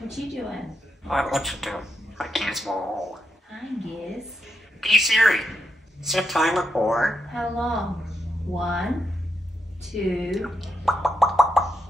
What you doing? What, what you do? I can't small. Hi, Giz. Hey Siri, set timer for. How long? One, two,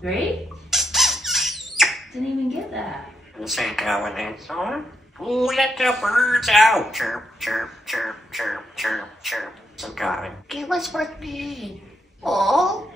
three? Didn't even get that. This ain't going in, son. Let the birds out. Chirp, chirp, chirp, chirp, chirp, chirp. Some kind. Give us what we Oh,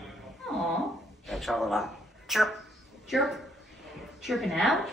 Aw. that's all I. Chirp. Chirp. Chirping out?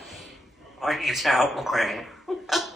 I it's out, okay.